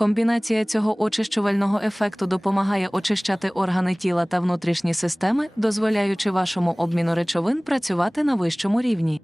Комбінація цього очищувального ефекту допомагає очищати органи тіла та внутрішні системи, дозволяючи вашому обміну речовин працювати на вищому рівні.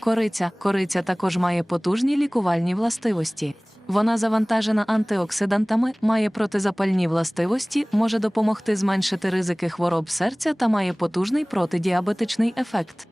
Кориця. Кориця також має потужні лікувальні властивості. Вона завантажена антиоксидантами, має протизапальні властивості, може допомогти зменшити ризики хвороб серця та має потужний протидіабетичний ефект.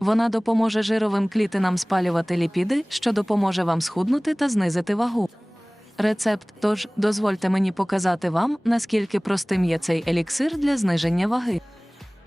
Вона допоможе жировим клітинам спалювати ліпіди, що допоможе вам схуднути та знизити вагу. Рецепт. Тож дозвольте мені показати вам, наскільки простим є цей еліксир для зниження ваги.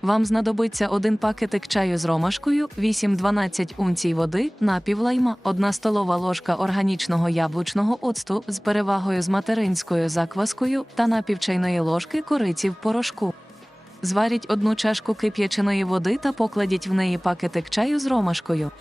Вам знадобиться один пакетик чаю з ромашкою, 8-12 унцій води, напів лайма, 1 столова ложка органічного яблучного оцту з перевагою з материнською закваскою та напів чайної ложки кориці в порошку. Зваріть одну чашку кип'яченої води та покладіть в неї пакетик чаю з ромашкою.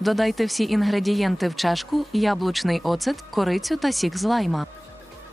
Додайте всі інгредієнти в чашку, яблучний оцет, корицю та сік з лайма.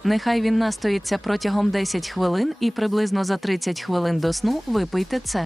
Нехай він настоїться протягом 10 хвилин і приблизно за 30 хвилин до сну випийте це.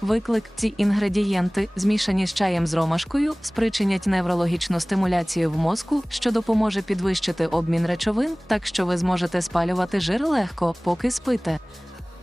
Виклик ці інгредієнти, змішані з чаєм з ромашкою, спричинять неврологічну стимуляцію в мозку, що допоможе підвищити обмін речовин, так що ви зможете спалювати жир легко, поки спите.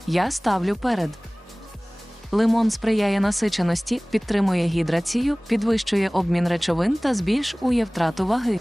Я ставлю перед. Лимон сприяє насиченості, підтримує гідрацію, підвищує обмін речовин та збільшує втрату ваги.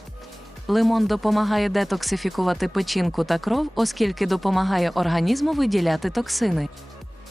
Лимон допомагає детоксифікувати печінку та кров, оскільки допомагає організму виділяти токсини.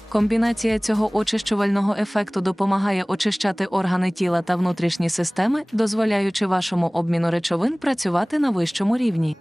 Комбінація цього очищувального ефекту допомагає очищати органи тіла та внутрішні системи, дозволяючи вашому обміну речовин працювати на вищому рівні.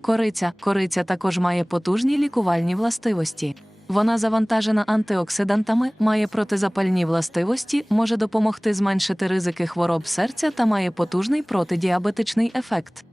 Кориця. Кориця також має потужні лікувальні властивості. Вона завантажена антиоксидантами, має протизапальні властивості, може допомогти зменшити ризики хвороб серця та має потужний протидіабетичний ефект.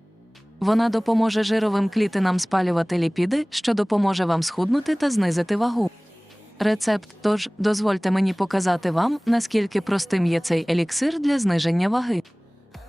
Вона допоможе жировим клітинам спалювати ліпіди, що допоможе вам схуднути та знизити вагу. Рецепт. Тож дозвольте мені показати вам, наскільки простим є цей еліксир для зниження ваги.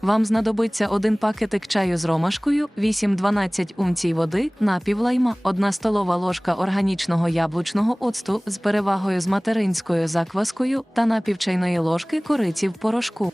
Вам знадобиться один пакетик чаю з ромашкою, 8-12 унцій води, напів лайма, 1 столова ложка органічного яблучного оцту з перевагою з материнською закваскою та напів чайної ложки кориці в порошку.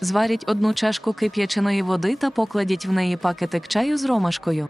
Зваріть одну чашку кип'яченої води та покладіть в неї пакетик чаю з ромашкою.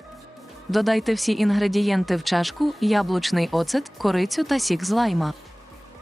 Додайте всі інгредієнти в чашку, яблучний оцет, корицю та сік з лайма.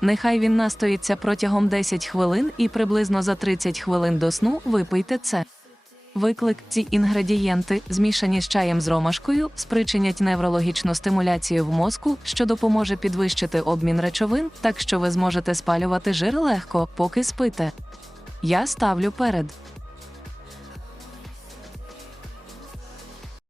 Нехай він настоїться протягом 10 хвилин і приблизно за 30 хвилин до сну випийте це. Виклик ці інгредієнти, змішані з чаєм з ромашкою, спричинять неврологічну стимуляцію в мозку, що допоможе підвищити обмін речовин, так що ви зможете спалювати жир легко, поки спите. Я ставлю перед.